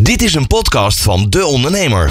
Dit is een podcast van De Ondernemer.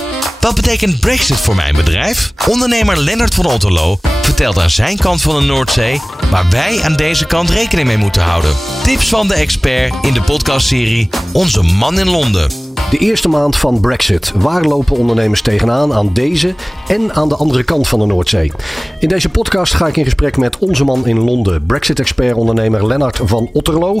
Wat betekent Brexit voor mijn bedrijf? Ondernemer Lennart van Otterlo vertelt aan zijn kant van de Noordzee waar wij aan deze kant rekening mee moeten houden. Tips van de expert in de podcastserie Onze Man in Londen. De eerste maand van Brexit. Waar lopen ondernemers tegenaan aan deze en aan de andere kant van de Noordzee? In deze podcast ga ik in gesprek met onze man in Londen, Brexit-expert-ondernemer Lennart van Otterlo.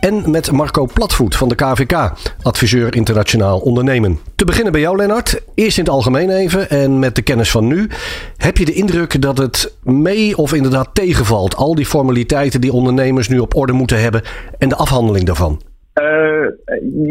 En met Marco Platvoet van de KVK, adviseur internationaal ondernemen. Te beginnen bij jou, Lennart. Eerst in het algemeen even en met de kennis van nu. Heb je de indruk dat het mee of inderdaad tegenvalt? Al die formaliteiten die ondernemers nu op orde moeten hebben en de afhandeling daarvan? Uh,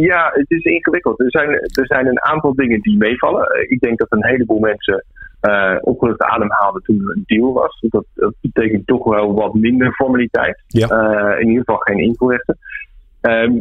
ja, het is ingewikkeld. Er zijn, er zijn een aantal dingen die meevallen. Ik denk dat een heleboel mensen uh, opgelucht ademhaalden toen er een deal was. Dat, dat betekent toch wel wat minder formaliteit. Ja. Uh, in ieder geval geen invoerrechten.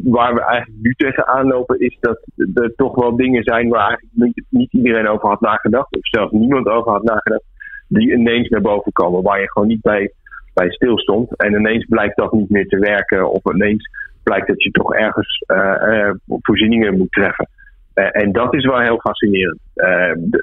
waar we eigenlijk nu tegenaan lopen is dat er toch wel dingen zijn waar eigenlijk niet, niet iedereen over had nagedacht. Of zelfs niemand over had nagedacht. Die ineens naar boven komen. Waar je gewoon niet bij, bij stilstond. En ineens blijkt dat niet meer te werken. Of ineens blijkt dat je toch ergens uh, voorzieningen moet treffen. Uh, en dat is wel heel fascinerend.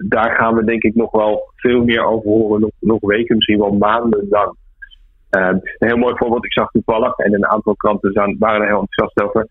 daar gaan we denk ik nog wel veel meer over horen, nog, nog weken, misschien wel maanden lang. een heel mooi voorbeeld, ik zag toevallig, en een aantal kranten waren er heel enthousiast over.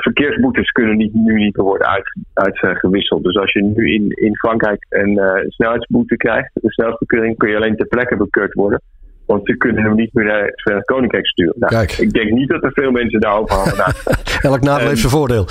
verkeersboetes kunnen niet, nu niet worden uit, uitgewisseld. Dus als je nu in, in Frankrijk een snelheidsboete krijgt, een snelheidsbekeuring, kun je alleen ter plekke bekeurd worden. Want ze kunnen hem niet meer naar het Verenigd Koninkrijk sturen. Nou, Kijk. Ik denk niet dat er veel mensen daarover hadden. Elk nadeel heeft zijn voordeel.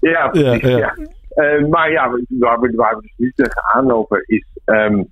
Ja, precies. Ja, ja. Uh, maar ja, waar we, waar we dus nu tegenaan lopen is um,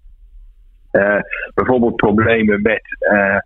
uh, bijvoorbeeld problemen met uh,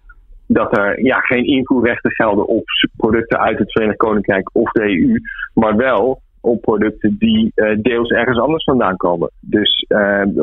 dat er ja, geen invoerrechten gelden op producten uit het Verenigd Koninkrijk of de EU, maar wel op producten die deels ergens anders vandaan komen. Dus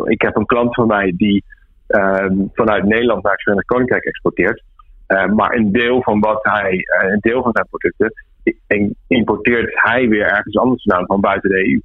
ik heb een klant van mij die Ehm, vanuit Nederland naar het Verenigd Koninkrijk exporteert. Ehm, maar een deel van wat hij, uh, een deel van zijn producten, importeert hij weer ergens anders vandaan van buiten de EU.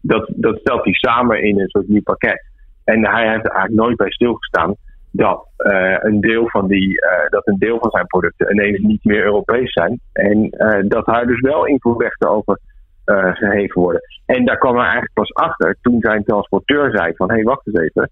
Dat, dat stelt hij samen in een soort nieuw pakket. En hij heeft er eigenlijk nooit bij stilgestaan dat, uh, een, deel van die, uh, dat een deel van zijn producten ineens niet meer Europees zijn. En dat hij dus wel invoerrechten over geheven worden. En daar kwam hij eigenlijk pas achter toen zijn transporteur zei van hé hey, wacht eens even.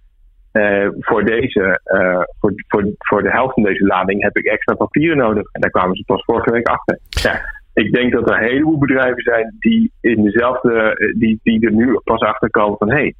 Uh, voor, deze, uh, voor, voor, voor de helft van deze lading heb ik extra papieren nodig. En daar kwamen ze pas vorige week achter. Ja, ik denk dat er een heleboel bedrijven zijn die in dezelfde, eh, die, die er nu pas achter komen van hé,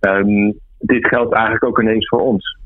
hey, um, dit geldt eigenlijk ook ineens voor ons.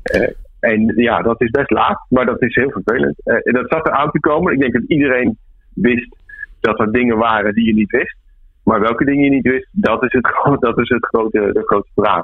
En ja, dat is best laat, maar dat is heel vervelend. Uh, dat zat er aan te komen. Ik denk dat iedereen wist dat er dingen waren die je niet wist. Maar welke dingen je niet wist, dat is, het, dat is het grote, de grote vraag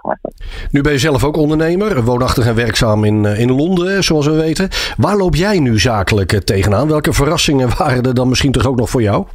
Nu ben je zelf ook ondernemer, woonachtig en werkzaam in, eh, in Londen, zoals we weten. Waar loop jij nu zakelijk eh, tegenaan? Welke verrassingen waren er dan misschien toch ook nog voor jou?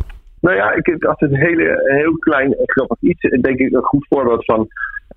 Nou ja, ik, als het een hele, heel klein grappig iets, denk ik een goed voorbeeld van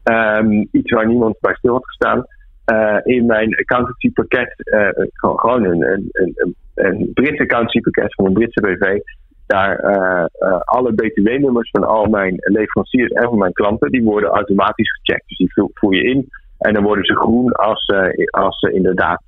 um, iets waar niemand bij stil had gestaan. Uh, in mijn accountancy pakket, uh, gewoon een, een, een, een Britse accountancy pakket van een Britse BV daar uh, uh, alle btw-nummers van al mijn leveranciers en van mijn klanten, die worden automatisch gecheckt. Dus die voer je in en dan worden ze groen als, uh, als ze inderdaad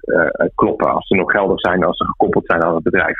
kloppen, als ze nog geldig zijn, als ze gekoppeld zijn aan het bedrijf.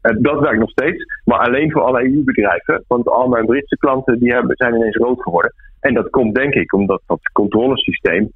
dat werkt nog steeds, maar alleen voor alle EU-bedrijven. Want al mijn Britse klanten die hebben, zijn ineens rood geworden. En dat komt denk ik omdat dat controlesysteem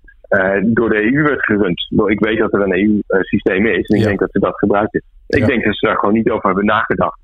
door de EU werd gerund. Ik weet dat er een EU-systeem is en ik denk dat ze dat gebruiken. Ik denk dat ze daar gewoon niet over hebben nagedacht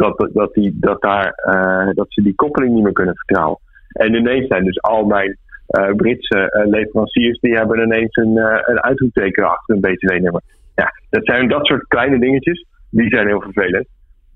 dat, dat, die, dat, daar, uh, dat ze die koppeling niet meer kunnen vertrouwen. En ineens zijn dus al mijn uh, Britse uh, leveranciers, die hebben ineens een, een uitroepteken achter een btw-nummer. Ja, dat zijn dat soort kleine dingetjes, die zijn heel vervelend.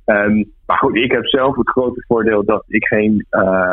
Um, maar goed, ik heb zelf het grote voordeel dat ik geen,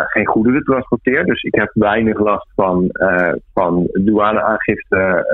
geen goederen transporteer. Dus ik heb weinig last van, van douaneaangifte,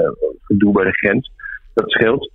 gedoe bij de grens. Dat scheelt.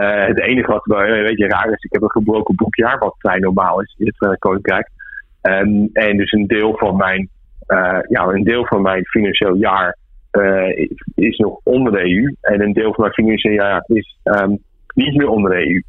Uh, het enige wat een beetje raar is, ik heb een gebroken boekjaar, wat vrij normaal is in het Verenigd Koninkrijk. Um, en dus een deel van mijn, uh, ja, een deel van mijn financieel jaar is nog onder de EU. En een deel van mijn financieel jaar is um, niet meer onder de EU.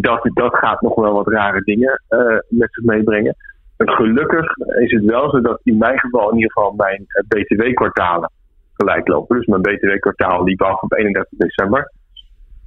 dat, dat gaat nog wel wat rare dingen met zich meebrengen. gelukkig is het wel zo dat in mijn geval in ieder geval mijn BTW-kwartalen gelijk lopen. Dus mijn BTW-kwartaal liep af op 31 december.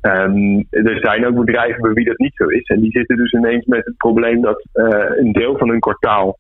Um, er zijn ook bedrijven bij wie dat niet zo is. En die zitten dus ineens met het probleem dat uh, een deel van hun kwartaal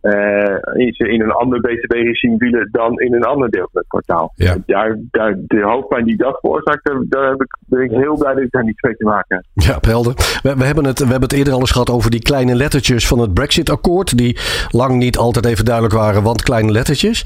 in een ander BTW-regime dan in een ander deel van het kwartaal. Ja. Daar, daar, de hoofdpijn die dat veroorzaakt, daar heb ik, ben ik heel blij dat ik daar niets mee te maken heb. Ja, helder. We, we, hebben het, we hebben het eerder al eens gehad over die kleine lettertjes van het Brexit-akkoord. Die lang niet altijd even duidelijk waren, want kleine lettertjes.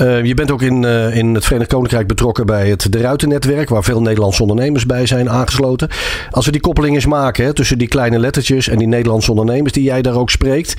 Uh, je bent ook in, uh, in het Verenigd Koninkrijk betrokken bij het De Ruiten-netwerk, waar veel Nederlandse ondernemers bij zijn aangesloten. Als we die koppeling eens maken hè, tussen die kleine lettertjes en die Nederlandse ondernemers die jij daar ook spreekt.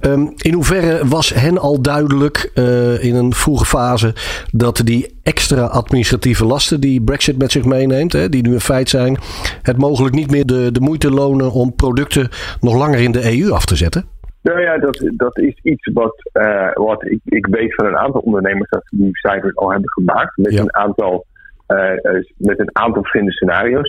Um, in hoeverre was hen al duidelijk uh, in een vroege fase dat die extra administratieve lasten die Brexit met zich meeneemt, hè, die nu een feit zijn, het mogelijk niet meer de, de moeite lonen om producten nog langer in de EU af te zetten? Nou ja, dat, dat is iets wat, uh, wat ik, ik weet van een aantal ondernemers dat ze die cijfers al hebben gemaakt. Met, ja. een, aantal, uh, met een aantal verschillende scenario's.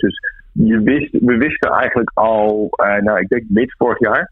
Dus je wist, we wisten eigenlijk al, nou ik denk mid vorig jaar,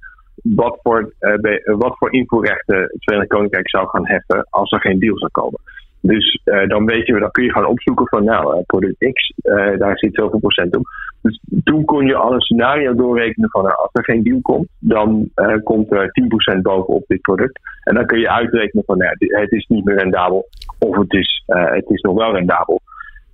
wat voor, uh, wat voor invoerrechten het Verenigd Koninkrijk zou gaan heffen als er geen deal zou komen. Dus uh, dan weet je, dan kun je gaan opzoeken van nou, uh, product X, daar zit zoveel procent op. Dus toen kon je al een scenario doorrekenen van nou, als er geen deal komt, dan komt er 10% bovenop dit product. En dan kun je uitrekenen van nou, het is niet meer rendabel of het is, het is nog wel rendabel.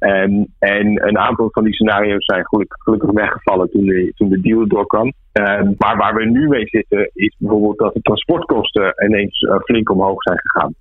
Um, en een aantal van die scenario's zijn gelukkig, weggevallen toen de, toen de deal doorkwam. Um, maar waar we nu mee zitten is bijvoorbeeld dat de transportkosten ineens uh, flink omhoog zijn gegaan.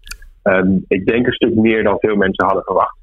Um, ik denk een stuk meer dan veel mensen hadden verwacht.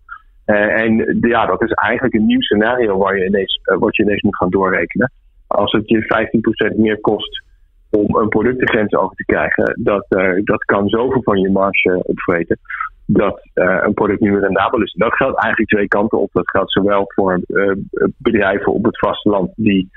Uh, en ja, dat is eigenlijk een nieuw scenario waar je ineens, uh, wat je ineens moet gaan doorrekenen. Als het je 15% meer kost om een productengrens over te krijgen, dat, dat kan zoveel van je marge opvreten dat uh, een product meer rendabel is. Dat geldt eigenlijk twee kanten op. Dat geldt zowel voor uh, bedrijven op het vasteland die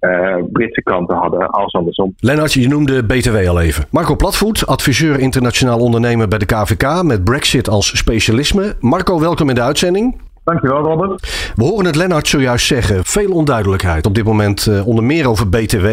uh, Britse klanten hadden als andersom. Lennart, je noemde BTW al even. Marco Platvoet, adviseur internationaal ondernemer bij de KVK met Brexit als specialisme. Marco, welkom in de uitzending. Dankjewel, Robert. We horen het Lennart zojuist zeggen. Veel onduidelijkheid op dit moment, uh, onder meer over BTW.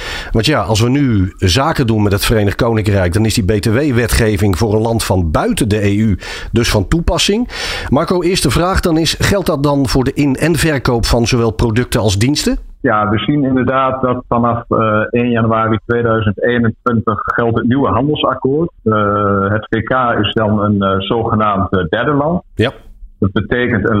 Want ja, als we nu zaken doen met het Verenigd Koninkrijk, dan is die BTW-wetgeving voor een land van buiten de EU dus van toepassing. Marco, eerste vraag dan is: geldt dat dan voor de in- en verkoop van zowel producten als diensten? Ja, we zien inderdaad dat vanaf uh, 1 januari 2021 geldt het nieuwe handelsakkoord. Uh, het VK is dan een zogenaamd derde land. Ja. Dat betekent een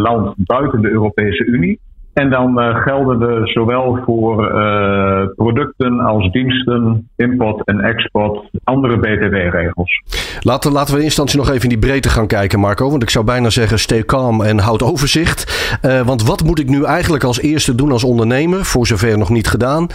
land buiten de Europese Unie. En dan uh, gelden de zowel voor uh, producten als diensten, import en export, andere BTW-regels. Laten, laten we in instantie nog even in die breedte gaan kijken, Marco. Want ik zou bijna zeggen, stay calm en houd overzicht. Uh, want wat moet ik nu eigenlijk als eerste doen als ondernemer, voor zover nog niet gedaan,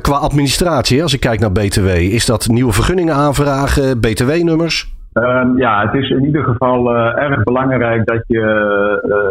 qua administratie? Als ik kijk naar BTW, is dat nieuwe vergunningen aanvragen, BTW-nummers? Um, ja, het is in ieder geval uh, erg belangrijk dat je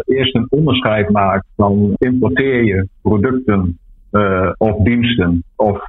uh, eerst een onderscheid maakt van importeer je producten uh, of diensten of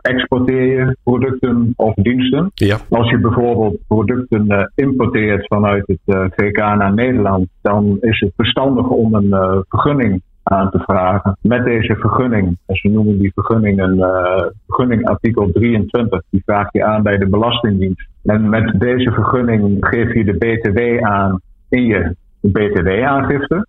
exporteer je producten of diensten. Ja. Als je bijvoorbeeld producten importeert vanuit het VK naar Nederland, dan is het verstandig om een vergunning aan te vragen. Met deze vergunning, en ze noemen die vergunning een uh, vergunning artikel 23, die vraag je aan bij de Belastingdienst. En met deze vergunning geef je de BTW aan in je BTW-aangifte.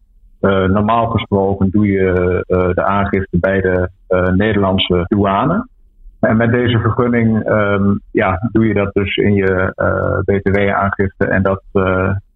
Uh, normaal gesproken doe je uh, de aangifte bij de Nederlandse douane. En met deze vergunning um, ja, doe je dat dus in je BTW-aangifte. En dat,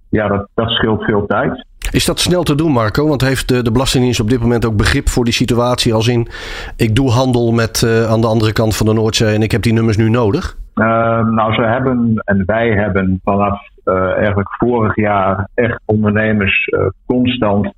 ja, dat, dat scheelt veel tijd. Is dat snel te doen, Marco? Want heeft de, de Belastingdienst op dit moment ook begrip voor die situatie? Als in, ik doe handel met uh, aan de andere kant van de Noordzee en ik heb die nummers nu nodig? Uh, nou, ze hebben en wij hebben vanaf uh, eigenlijk vorig jaar echt ondernemers constant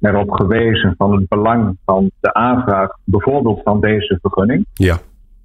erop gewezen van het belang van de aanvraag, bijvoorbeeld van deze vergunning. Ja.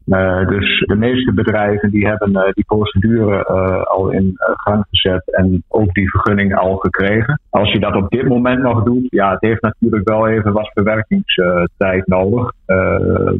Uh, dus de meeste bedrijven die hebben uh, die procedure uh, al in gang gezet en ook die vergunning al gekregen. Als je dat op dit moment nog doet, ja, het heeft natuurlijk wel even wat verwerkingstijd nodig.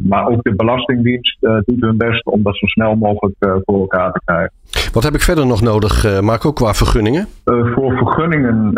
maar ook de Belastingdienst doet hun best om dat zo snel mogelijk voor elkaar te krijgen. Wat heb ik verder nog nodig, Marco, qua vergunningen? voor vergunningen,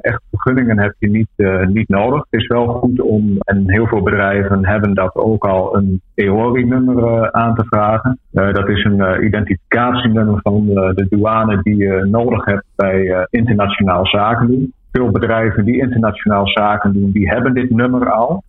echt vergunningen heb je niet, niet nodig. Het is wel goed om, en heel veel bedrijven hebben dat ook al, een EORI-nummer aan te vragen. Uh, dat is een identificatienummer van de douane die je nodig hebt bij internationaal zaken doen. Veel bedrijven die internationaal zaken doen, die hebben dit nummer al.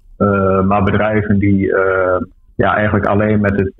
maar bedrijven die ja, eigenlijk alleen met het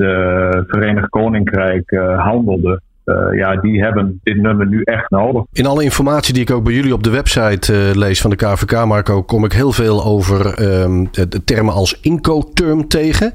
Verenigd Koninkrijk handelden, ja, die hebben dit nummer nu echt nodig. In alle informatie die ik ook bij jullie op de website lees van de KVK, Marco, kom ik heel veel over ehm, de termen als incoterm tegen.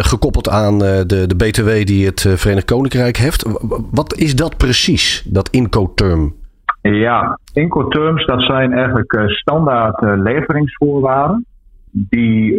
gekoppeld aan de, de BTW die het Verenigd Koninkrijk heeft. Wat is dat precies, dat incoterm? Ja, incoterms, dat zijn eigenlijk standaard leveringsvoorwaarden die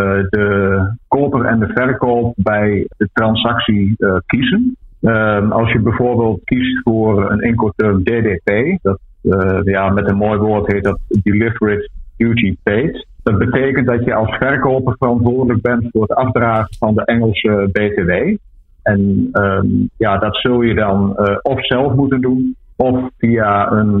de koper en de verkoop bij de transactie kiezen. Uh, als je bijvoorbeeld kiest voor een incoterm DDP, dat uh, ja, met een mooi woord heet dat Delivered Duty Paid. Dat betekent dat je als verkoper verantwoordelijk bent voor het afdragen van de Engelse BTW. En um, ja, dat zul je dan of zelf moeten doen of via een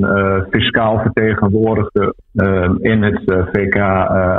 uh, fiscaal vertegenwoordigde uh, in het VK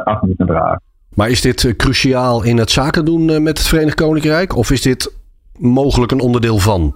af moeten dragen. Maar is dit cruciaal in het zaken doen met het Verenigd Koninkrijk? Of is dit mogelijk een onderdeel van?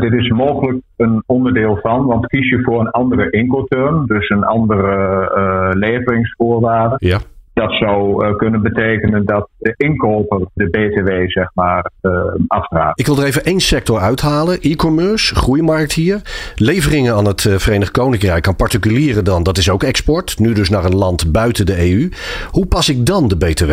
dit is mogelijk een onderdeel van, want kies je voor een andere incoterm, dus een andere leveringsvoorwaarde, ja dat zou uh, kunnen betekenen dat de inkoper de BTW zeg maar uh, afdraagt. Ik wil er even één sector uithalen. E-commerce, groeimarkt hier. Leveringen aan het uh, Verenigd Koninkrijk aan particulieren dan, dat is ook export. Nu dus naar een land buiten de EU. Hoe pas ik dan de BTW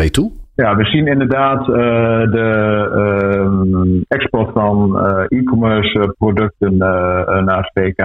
toe? Ja, we zien inderdaad de ehm, export van e-commerce producten naar het VK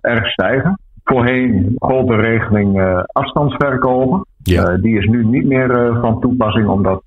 erg stijgen. Voorheen gold de regeling afstandsverkopen. Ja. Die is nu niet meer van toepassing, omdat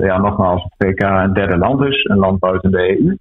ja, nogmaals het VK een derde land is, een land buiten de EU.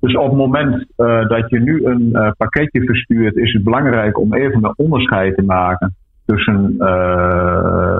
Dus op het moment dat je nu een pakketje verstuurt, is het belangrijk om even een onderscheid te maken tussen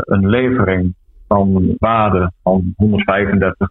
een levering van waarde van 135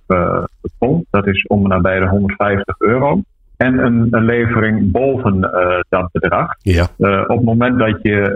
pond, dat is om en nabij de 150 euro. En een, een levering boven dat bedrag. Ja. op het moment dat je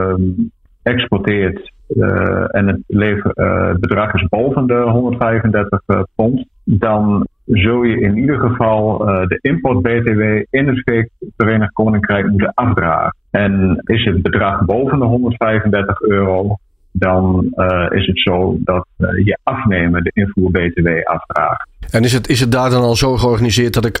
exporteert uh, en het leverbedrag uh, is boven de 135 uh, pond, dan zul je in ieder geval de import-BTW in het Verenigd Koninkrijk moeten afdragen. En is het bedrag boven de 135 euro, dan is het zo dat je afnemen de invoer-BTW afdraagt. En is het, is het daar dan al zo georganiseerd dat ik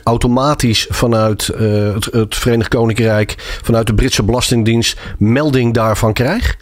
automatisch vanuit het, het Verenigd Koninkrijk, vanuit de Britse Belastingdienst, melding daarvan krijg?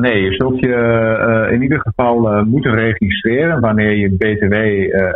Nee, je zult je in ieder geval moeten registreren wanneer je BTW,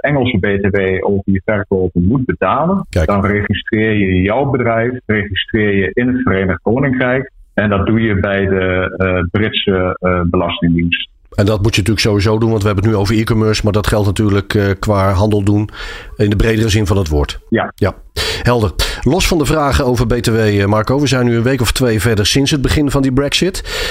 Engelse BTW over je verkopen moet betalen. Kijk. Dan registreer je jouw bedrijf, registreer je in het Verenigd Koninkrijk. En dat doe je bij de Britse Belastingdienst. En dat moet je natuurlijk sowieso doen, want we hebben het nu over e-commerce, maar dat geldt natuurlijk uh, qua handel doen in de bredere zin van het woord. Ja. ja. Helder. Los van de vragen over BTW, Marco, we zijn nu een week of twee verder sinds het begin van die Brexit.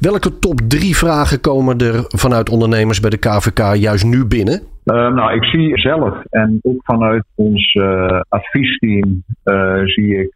Welke top drie vragen komen er vanuit ondernemers bij de KVK juist nu binnen? Uh, nou, ik zie zelf en ook vanuit ons uh, adviesteam uh, zie ik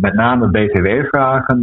met name BTW-vragen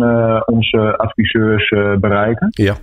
onze adviseurs bereiken. Ja.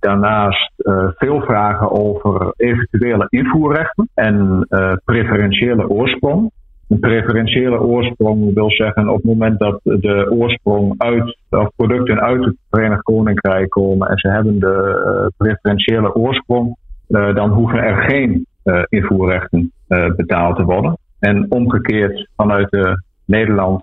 Daarnaast uh, veel vragen over eventuele invoerrechten en uh, preferentiële oorsprong. Een preferentiële oorsprong wil zeggen op het moment dat de oorsprong uit, of producten uit het Verenigd Koninkrijk komen en ze hebben de uh, preferentiële oorsprong, dan hoeven er geen invoerrechten betaald te worden. En omgekeerd vanuit de Nederland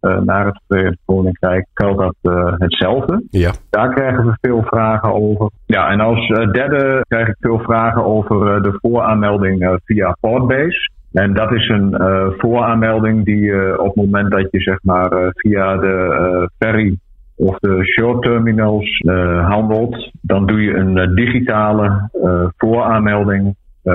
uh, naar het Verenigd Koninkrijk geldt dat uh, hetzelfde. Ja. Daar krijgen we veel vragen over. Ja, en als uh, derde krijg ik veel vragen over de vooraanmelding via Portbase. En dat is een vooraanmelding die je op het moment dat je zeg maar via de ferry of de short terminals handelt, dan doe je een digitale vooraanmelding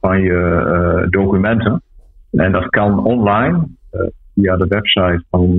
van je documenten. En dat kan online via de website van,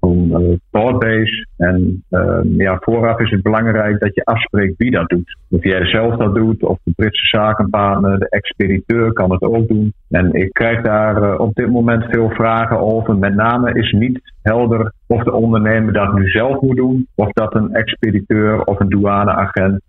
van Broadbase. En uh, ja, vooraf is het belangrijk dat je afspreekt wie dat doet. Of jij zelf dat doet, of de Britse zakenpartner, de expediteur kan het ook doen. En ik krijg daar op dit moment veel vragen over. Met name is niet helder of de ondernemer dat nu zelf moet doen, of dat een expediteur of een douaneagent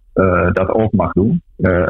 dat ook mag doen.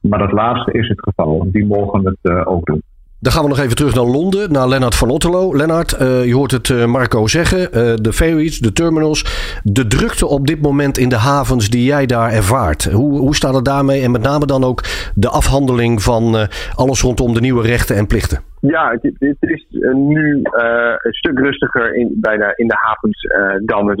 maar dat laatste is het geval. Die mogen het ook doen. Dan gaan we nog even terug naar Londen, naar Lennart van Otterlo. Lennart, uh, je hoort het uh, Marco zeggen. Uh, de ferries, de terminals. De drukte op dit moment in de havens die jij daar ervaart. Hoe, hoe staat het daarmee? En met name dan ook de afhandeling van alles rondom de nieuwe rechten en plichten. Ja, het, het is nu een stuk rustiger in, bijna in de havens dan het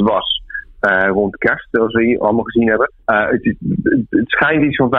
was. Uh, rond kerst, zoals we hier allemaal gezien hebben. Uh, het, het, schijnt iets van 25%,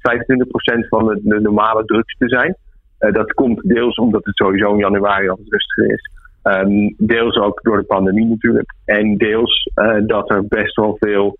25 van de, normale drugs te zijn. Uh, dat komt deels omdat het sowieso in januari al rustiger is. Um, deels ook door de pandemie natuurlijk. En deels dat er best wel veel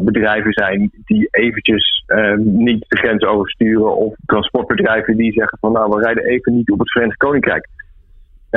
bedrijven zijn die eventjes niet de grens oversturen. Of transportbedrijven die zeggen van nou we rijden even niet op het Verenigd Koninkrijk.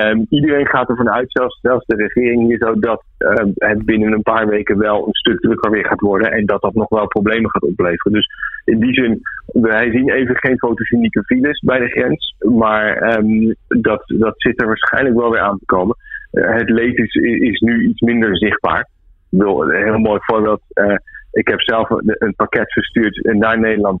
Um, iedereen gaat ervan uit, zelfs, de regering hier zo, dat uh, het binnen een paar weken wel een stuk drukker weer gaat worden. En dat dat nog wel problemen gaat opleveren. Dus in die zin, wij zien even geen fotogenieke files bij de grens. Maar um, dat, dat zit er waarschijnlijk wel weer aan te komen. Uh, het leed is, is nu iets minder zichtbaar. Ik wil een heel mooi voorbeeld. Uh, ik heb zelf een, pakket verstuurd naar Nederland,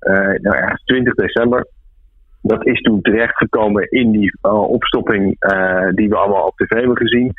uh, nou ergens 20 december. Dat is toen terechtgekomen in die uh, opstopping uh, die we allemaal op tv hebben gezien.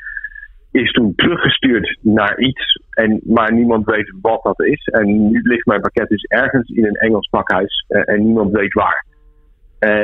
Is toen teruggestuurd naar iets, en, maar niemand weet wat dat is. En nu ligt mijn pakket dus ergens in een Engels pakhuis uh, en niemand weet waar.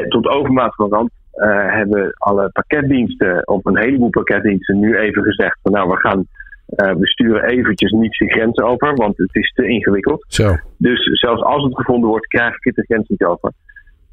tot overmaat van ramp hebben alle pakketdiensten, op een heleboel pakketdiensten, nu even gezegd: van nou, we gaan we sturen eventjes niet de grens over, want het is te ingewikkeld. Zo. Dus zelfs als het gevonden wordt, krijg ik het de grens niet over.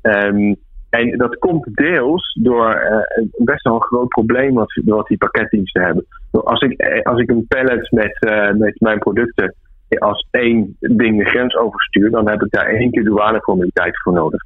Um, en dat komt deels door uh, best wel een groot probleem wat, die pakketdiensten hebben. Als ik, eh, als ik een pallet met, uh, met mijn producten als één ding de grens overstuur, dan heb ik daar één keer douaneformaliteit voor nodig.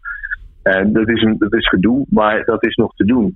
Dat, is een, dat is gedoe, maar dat is nog te doen.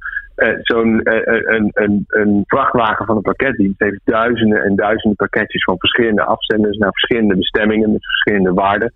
Zo'n een, een, een vrachtwagen van een pakketdienst heeft duizenden en duizenden pakketjes van verschillende afzenders naar verschillende bestemmingen met verschillende waarden.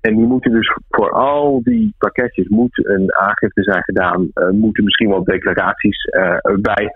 En die moeten dus voor al die pakketjes moet een aangifte zijn gedaan, uh, moeten misschien wel declaraties uh, bij.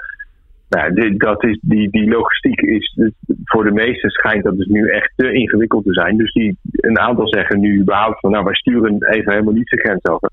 Nou, dit, dat is, die, die logistiek is voor de meesten schijnt dat dus nu echt te ingewikkeld te zijn. Dus die, een aantal zeggen nu überhaupt van nou wij sturen even helemaal niet de grens over.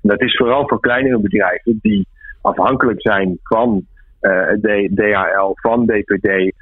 Dat is vooral voor kleinere bedrijven die afhankelijk zijn van uh, DHL, van DPD.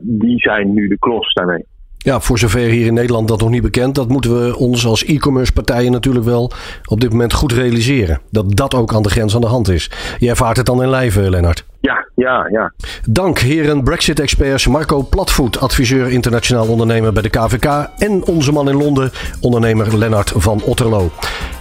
die zijn nu de klos daarmee. Ja, voor zover hier in Nederland dat nog niet bekend, dat moeten we ons als e-commerce partijen natuurlijk wel op dit moment goed realiseren. Dat dat ook aan de grens aan de hand is. Jij ervaart het dan in lijven, Lennart. Ja, ja, ja. Dank heren Brexit-experts Marco Platvoet, adviseur internationaal ondernemer bij de KVK en onze man in Londen, ondernemer Lennart van Otterlo.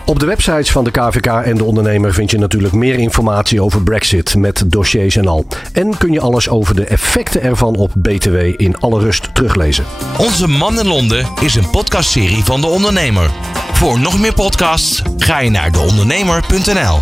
Op de websites van de KVK en de ondernemer vind je natuurlijk meer informatie over Brexit met dossiers en al. En kun je alles over de effecten ervan op BTW in alle rust teruglezen. Onze Man in Londen is een podcastserie van de ondernemer. Voor nog meer podcasts ga je naar deondernemer.nl.